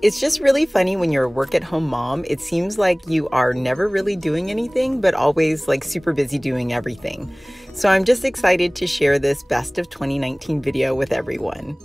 It's just really funny when you're a work at home mom. It seems like you are never really doing anything, but always like super busy doing everything. So I'm just excited to share this best of 2019 video with everyone.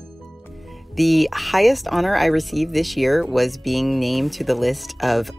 The highest honor I received this year was being named to the list of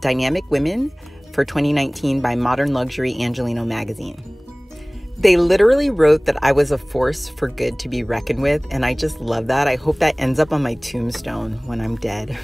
dynamic women for 2019 by Modern Luxury Angeleno magazine. They literally wrote that I was a force for good to be reckoned with, and I just love that. I hope that ends up on my tombstone when I'm dead.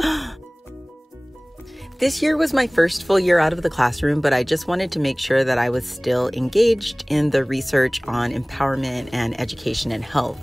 this year was my first full year out of the classroom, but I just wanted to make sure that I was still engaged in the research on empowerment and education and health.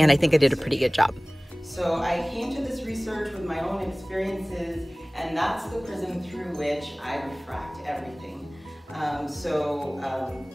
And I think I did a pretty good job. So I came to this research with my own experiences, and that's the prism through which I refract everything. Um, so um,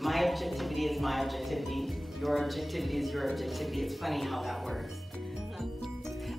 my objectivity is my objectivity, your objectivity is your objectivity. It's funny how that works.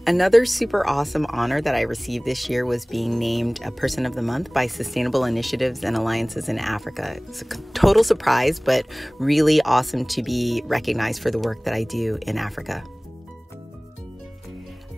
Another super awesome honor that I received this year was being named a Person of the Month by Sustainable Initiatives and Alliances in Africa. It's a total surprise, but really awesome to be recognized for the work that I do in Africa.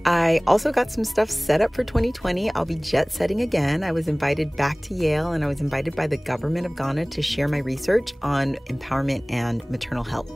I also got some stuff set up for 2020. I'll be jet setting again. I was invited back to Yale and I was invited by the government of Ghana to share my research on empowerment and maternal health.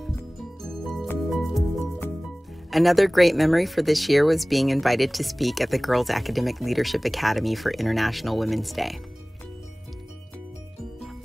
Another great memory for this year was being invited to speak at the Girls Academic Leadership Academy for International Women's Day.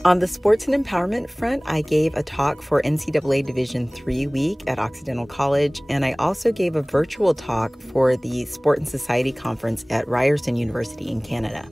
On the sports and empowerment front, I gave a talk for NCAA Division III week at Occidental College, and I also gave a virtual talk for the Sport and Society Conference at Ryerson University in Canada.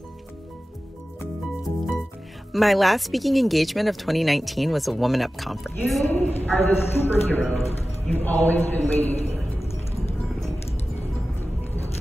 My last speaking engagement of 2019 was a Woman Up conference. You are the superhero you've always been waiting for.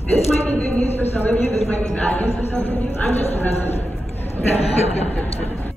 This might be good news for some of you, this might be bad news for some of you. I'm just a messenger.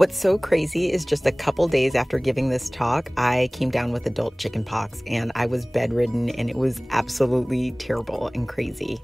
What's so crazy is just a couple days after giving this talk, I came down with adult chickenpox and I was bedridden and it was absolutely terrible and crazy.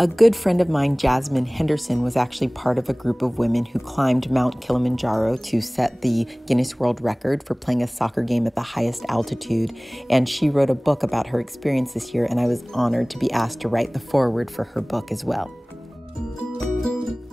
A good friend of mine, Jasmine Henderson, was actually part of a group of women who climbed Mount Kilimanjaro to set the Guinness World Record for playing a soccer game at the highest altitude. And she wrote a book about her experience this year, and I was honored to be asked to write the foreword for her book as well.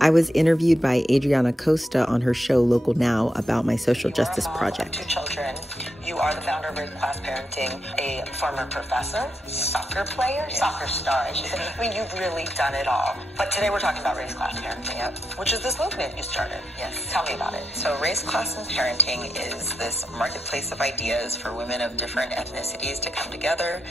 I was interviewed by Adriana Costa on her show Local Now about my social you justice project. Two children. You are the founder of Race Class Parenting, a former professor, soccer player, yes. soccer star, I should say. I mean, you've really done it all. But today we're talking about race class parenting, yep. which is this movement you started. Yes. Tell me about it. So, race class and parenting is this marketplace of ideas for women of different ethnicities to come together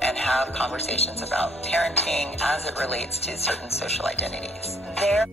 and have conversations about parenting as it relates to certain social identities. There.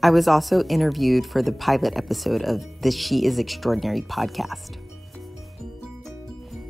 I was also interviewed for the pilot episode of the She is Extraordinary podcast.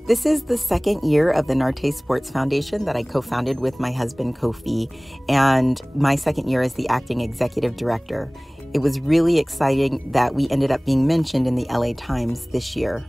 This is the second year of the Nartey Sports Foundation that I co founded with my husband, Kofi, and my second year as the acting executive director. It was really exciting that we ended up being mentioned in the LA Times this year.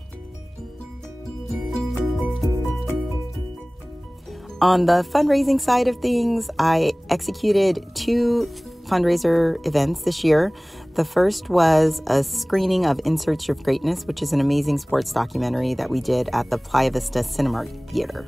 On the fundraising side of things, I executed two fundraiser events this year. The first was a screening of In Search of Greatness, which is an amazing sports documentary that we did at the Playa Vista Cinemark Theater.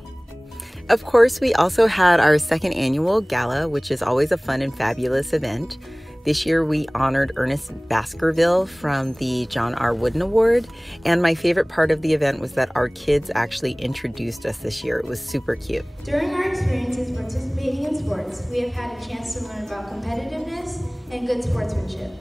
Of course, we also had our second annual gala, which is always a fun and fabulous event. This year, we honored Ernest Baskerville from the John R. Wooden Award. And my favorite part of the event was that our kids actually introduced us this year. It was super cute. During our experiences participating in sports, we have had a chance to learn about competitiveness and good sportsmanship.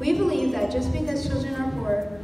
We believe that just because children are poor,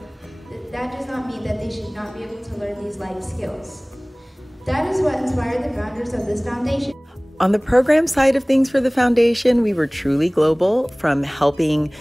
that does not mean that they should not be able to learn these life skills. That is what inspired the founders of this foundation. On the program side of things for the foundation, we were truly global from helping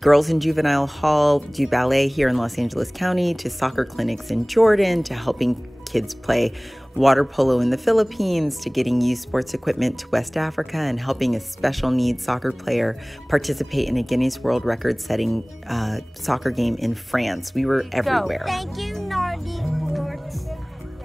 Girls in Juvenile Hall do ballet here in Los Angeles County to soccer clinics in Jordan to helping kids play water polo in the Philippines to getting used sports equipment to West Africa and helping a special needs soccer player participate in a Guinness World Record setting uh, soccer game in France. We were everywhere. Go. Thank you, Nartey Sports.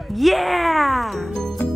Yeah!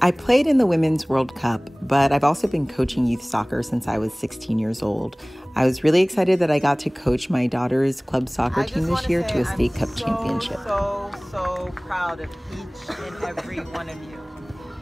I played in the Women's World Cup, but I've also been coaching youth soccer since I was 16 years old. I was really excited that I got to coach my daughter's club soccer team this year to a state I'm cup so, championship. So, so so proud of each and every one of you.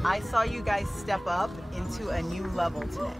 I saw you guys step up into a new level today.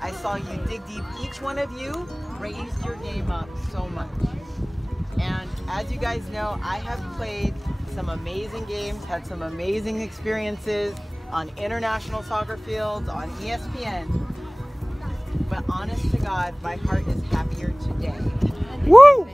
I saw you dig deep. Each one of you raised your game up so much. And as you guys know, I have played some amazing games, had some amazing experiences on international soccer fields, on ESPN. But honest to God, my heart is happier today. Woo!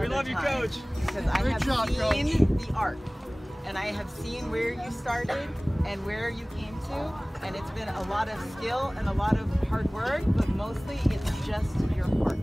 we love you, Coach. Because I Great have job, seen Coach. the arc, and I have seen where you started and where you came to, and it's been a lot of skill and a lot of hard work, but mostly it's just your heart.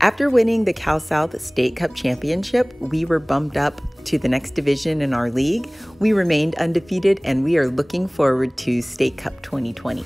After winning the Cal South State Cup Championship, we were bumped up to the next division in our league. We remained undefeated and we are looking forward to State Cup 2020.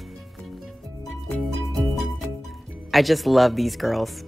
I just love these girls.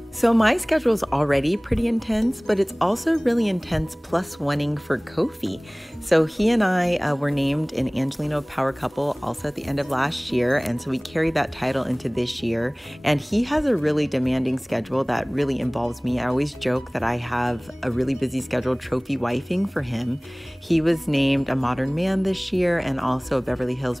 So, my schedule is already pretty intense, but it's also really intense plus oneing for Kofi. So, he and I uh, were named an Angeleno Power Couple also at the end of last year, and so we carried that title into this year. And he has a really demanding schedule that really involves me. I always joke that I have a really busy schedule trophy wifing for him. He was named a modern man this year and also a Beverly Hills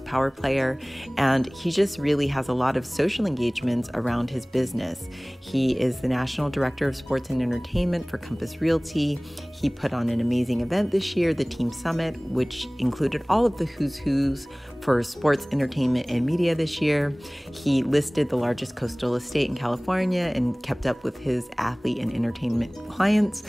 Power player, and he just really has a lot of social engagements around his business. He is the National Director of Sports and Entertainment for Compass Realty. He put on an amazing event this year, the Team Summit, which included all of the who's who's for sports, entertainment, and media this year. He listed the largest coastal estate in California and kept up with his athlete and entertainment clients.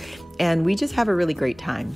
And we just have a really great time.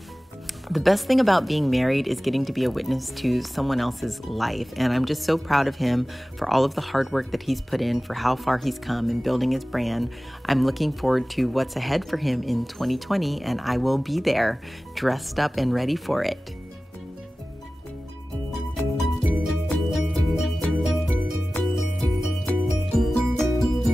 The best thing about being married is getting to be a witness to someone else's life. And I'm just so proud of him for all of the hard work that he's put in, for how far he's come in building his brand. I'm looking forward to what's ahead for him in 2020, and I will be there dressed up and ready for it.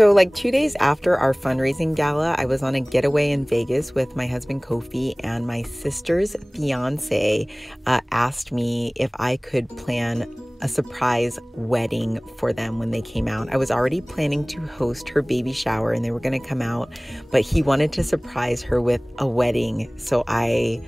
So, like two days after our fundraising gala, I was on a getaway in Vegas with my husband Kofi, and my sister's fiance uh, asked me if I could plan a surprise wedding for them when they came out. I was already planning to host her baby shower and they were going to come out, but he wanted to surprise her with a wedding. So I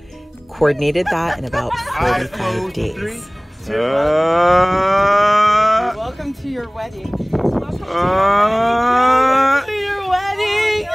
coordinated that in about 45 days. Uh, Welcome to your wedding. Uh, your wedding.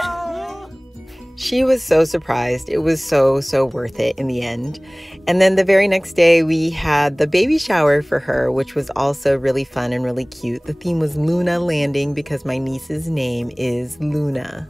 She was so surprised. It was so, so worth it in the end. And then the very next day, we had the baby shower for her, which was also really fun and really cute. The theme was Luna Landing because my niece's name is Luna.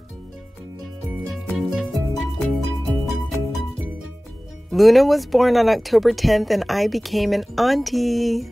Luna was born on October 10th, and I became an auntie.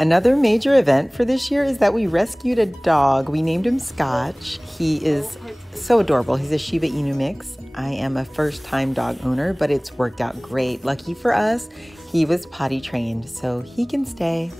Another major event for this year is that we rescued a dog. We named him Scotch. He is so adorable. He's a Shiba Inu mix. I am a first time dog owner, but it's worked out great. Lucky for us, he was potty trained, so he can stay.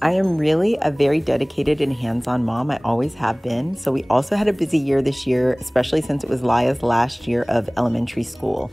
I am really a very dedicated and hands on mom. I always have been. So, we also had a busy year this year, especially since it was Laya's last year of elementary school.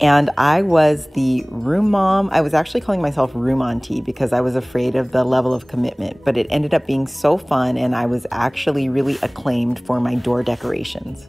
And I was the room mom. I was actually calling myself room auntie because I was afraid of the level of commitment, but it ended up being so fun, and I was actually really acclaimed for my door decorations.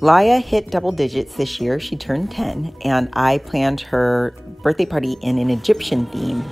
Laya hit double digits this year. She turned 10, and I planned her birthday party in an Egyptian theme.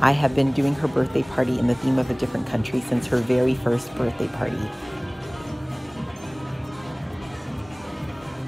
I have been doing her birthday party in the theme of a different country since her very first birthday party.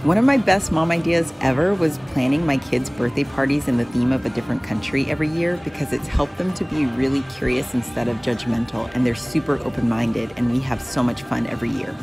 One of my best mom ideas ever was planning my kids' birthday parties in the theme of a different country every year because it's helped them to be really curious instead of judgmental, and they're super open minded, and we have so much fun every year.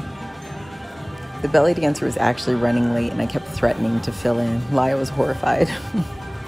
The belly dancer was actually running late, and I kept threatening to fill in. Laya was horrified.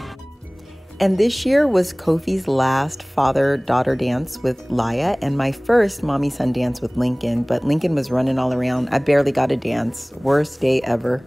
and this year was Kofi's last father daughter dance with Laya, and my first mommy son dance with Lincoln, but Lincoln was running all around. I barely got a dance. Worst day ever.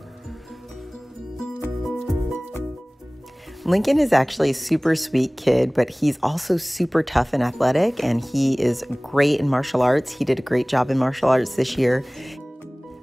Lincoln is actually a super sweet kid, but he's also super tough and athletic, and he is great in martial arts. He did a great job in martial arts this year.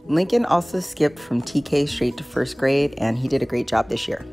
Lincoln also skipped from TK straight to first grade, and he did a great job this year.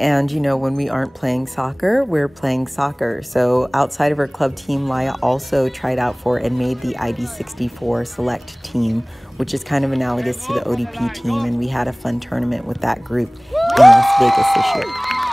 And you know, when we aren't playing soccer, we're playing soccer. So outside of our club team, Laya also tried out for and made the ID64 select team, which is kind of analogous to the ODP team. And we had a fun tournament with that group in Las Vegas this year.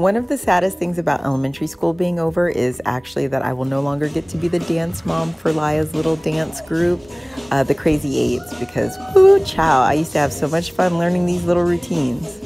One of the saddest things about elementary school being over is actually that I will no longer get to be the dance mom for Laya's little dance group, uh, the Crazy Eights, because whoo chow, I used to have so much fun learning these little routines.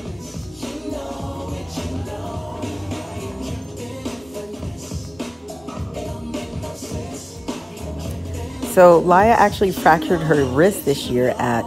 So Laya actually fractured her wrist this year at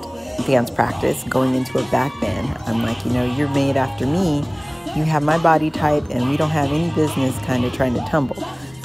dance practice going into a back bend. I'm like, you know, you're made after me you have my body type and we don't have any business kind of trying to tumble.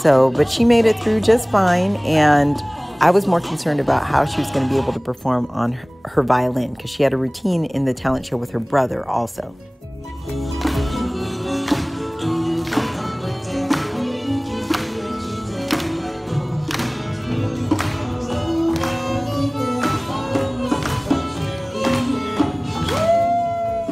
So, but she made it through just fine. And I was more concerned about how she was going to be able to perform on her, her violin because she had a routine in the talent show with her brother also.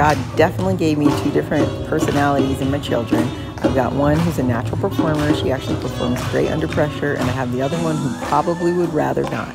God definitely gave me two different personalities in my children. I've got one who's a natural performer. She actually performs great under pressure. And I have the other one who probably would rather not.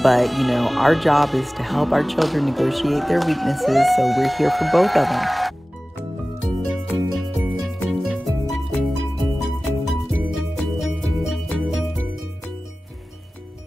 But, you know, our job is to help our children negotiate their weaknesses. So we're here for both of them.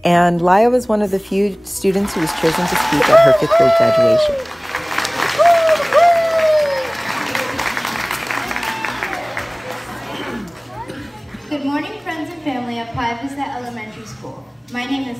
And Laya was one of the few students who was chosen to speak at her fifth grade graduation.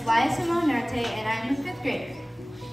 Is Laya Simone Nartey and I'm a fifth grader.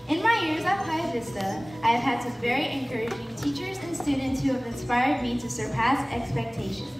In my years at Playa Vista, I have had some very encouraging teachers and students who have inspired me to surpass expectations.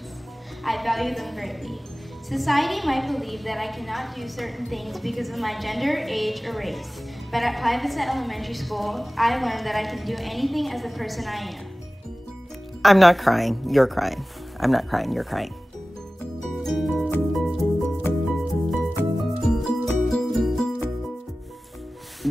I value them greatly. Society might believe that I cannot do certain things because of my gender, age, or race, but at Playa Vista Elementary School, I learned that I can do anything as the person I am. I'm not crying, you're crying. I'm not crying, you're crying.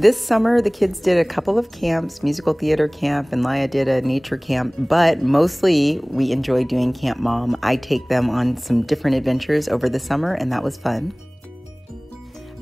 This summer, the kids did a couple of camps, musical theater camp, and Laya did a nature camp, but mostly we enjoy doing Camp Mom. I take them on some different adventures over the summer, and that was fun.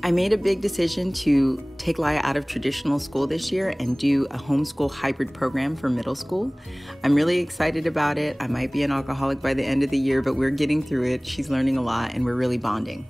I made a big decision to take Laya out of traditional school this year and do a homeschool hybrid program for middle school. I'm really excited about it. I might be an alcoholic by the end of the year, but we're getting through it. She's learning a lot, and we're really bonding.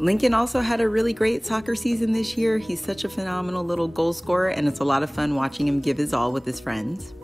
Lincoln also had a really great soccer season this year. He's such a phenomenal little goal scorer, and it's a lot of fun watching him give his all with his friends.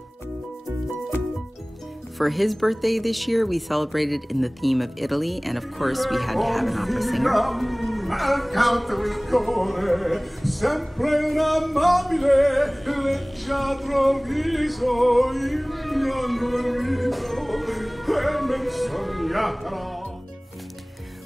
For his birthday this year, we celebrated in the theme of Italy, and of course, we had to have an opera singer.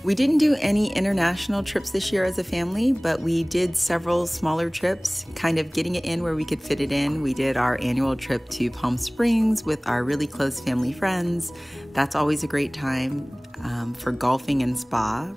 We didn't do any international trips this year as a family, but we did several smaller trips, kind of getting it in where we could fit it in. We did our annual trip to Palm Springs with our really close family friends. That's always a great time um, for golfing and spa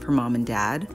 for mom and dad.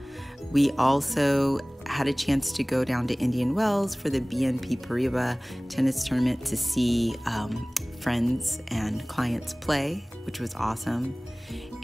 We also had a chance to go down to Indian Wells for the BNP Paribas tennis tournament to see um, friends and clients play, which was awesome.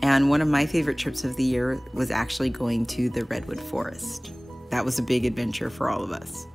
And one of my favorite trips of the year was actually going to the Redwood Forest. That was a big adventure for all of us.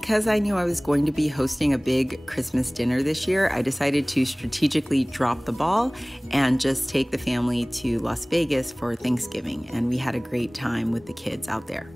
Because I knew I was going to be hosting a big Christmas dinner this year, I decided to strategically drop the ball and just take the family to Las Vegas for Thanksgiving. And we had a great time with the kids out there.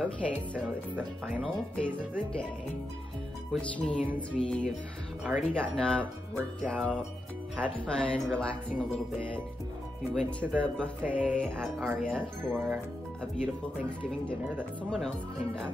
Okay, so it's the final phase of the day, which means we've already gotten up, worked out, had fun, relaxing a little bit. We went to the buffet at Aria for a beautiful Thanksgiving dinner that someone else cleaned up.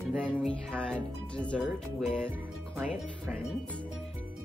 And then we had dessert with client friends,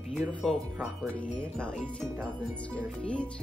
beautiful property, about 18,000 square feet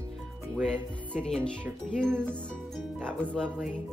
with city and strip views. That was lovely.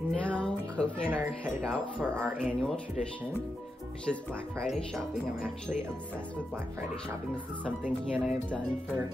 Now Kofi and I are headed out for our annual tradition, which is Black Friday shopping. I'm actually obsessed with Black Friday shopping. This is something he and I have done for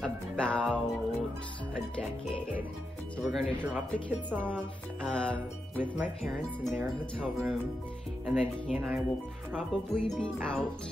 about a decade. So we're gonna drop the kids off uh, with my parents in their hotel room, and then he and I will probably be out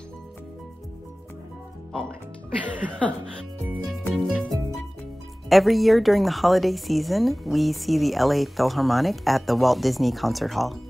all night. Every year during the holiday season, we see the LA Philharmonic at the Walt Disney Concert Hall.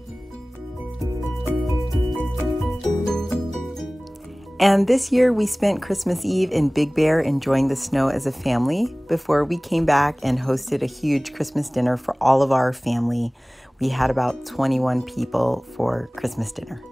And this year we spent Christmas Eve in Big Bear enjoying the snow as a family before we came back and hosted a huge Christmas dinner for all of our family. We had about 21 people for Christmas dinner.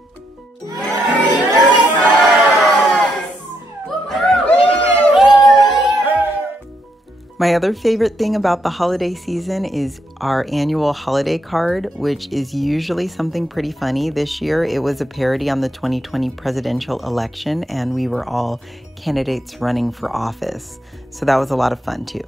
My other favorite thing about the holiday season is our annual holiday card, which is usually something pretty funny. This year it was a parody on the 2020 presidential election, and we were all candidates running for office. So that was a lot of fun too.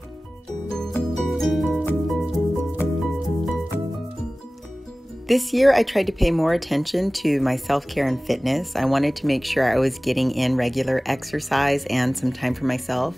This year, I tried to pay more attention to my self care and fitness. I wanted to make sure I was getting in regular exercise and some time for myself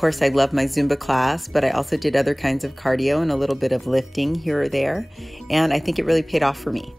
course, I love my Zumba class, but I also did other kinds of cardio and a little bit of lifting here or there. And I think it really paid off for me.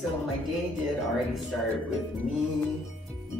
So my day did already start with me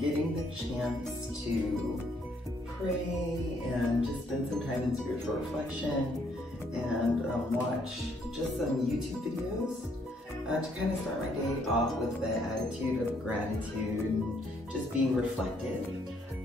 getting the chance to pray and just spend some time in spiritual reflection and um, watch just some YouTube videos uh, to kind of start my day off with the attitude of gratitude and just being reflective.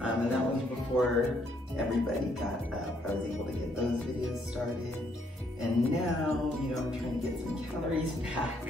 Um, and that was before everybody got up. I was able to get those videos started. And now, you know, I'm trying to get some calories back.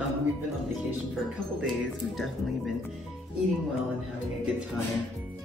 Um, we've been on vacation for a couple days. We've definitely been eating well and having a good time.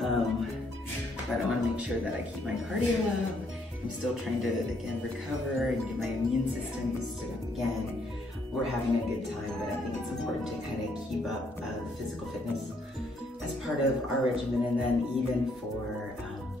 Um, but I want to make sure that I keep my cardio up. I'm still trying to, again, recover and get my immune system having a good time, but I think it's important to kind of keep up uh, physical fitness as part of our regimen, and then even for um,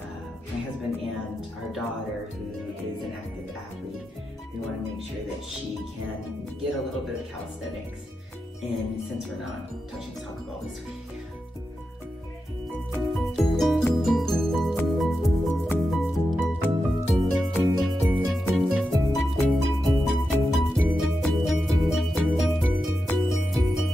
uh, my husband and our daughter, who is an active athlete, we want to make sure that she can get a little bit of calisthenics in since we're not touching soccer ball this week.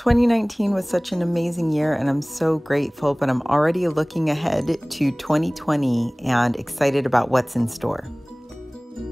2019 was such an amazing year, and I'm so grateful. But I'm already looking ahead to 2020 and excited about what's in store.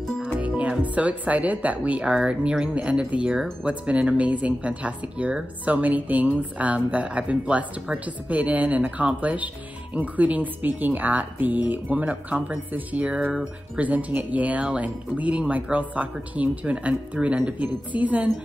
I am so excited that we are nearing the end of the year. What's been an amazing, fantastic year. So many things um, that I've been blessed to participate in and accomplish including speaking at the Woman Up Conference this year, presenting at Yale, and leading my girls soccer team to an, through an undefeated season.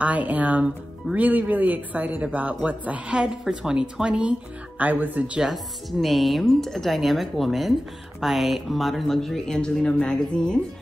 I am really, really excited about what's ahead for 2020. I was just named a dynamic woman by Modern Luxury Angeleno magazine.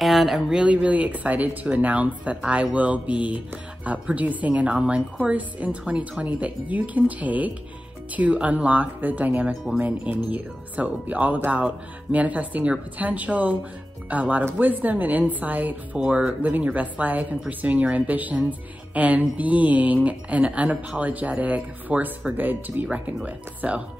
And I'm really, really excited to announce that I will be uh, producing an online course in 2020 that you can take to unlock the dynamic woman in you. So it will be all about manifesting your potential, a lot of wisdom and insight for living your best life and pursuing your ambitions and being an unapologetic force for good to be reckoned with. So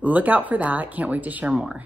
look out for that. Can't wait to share more.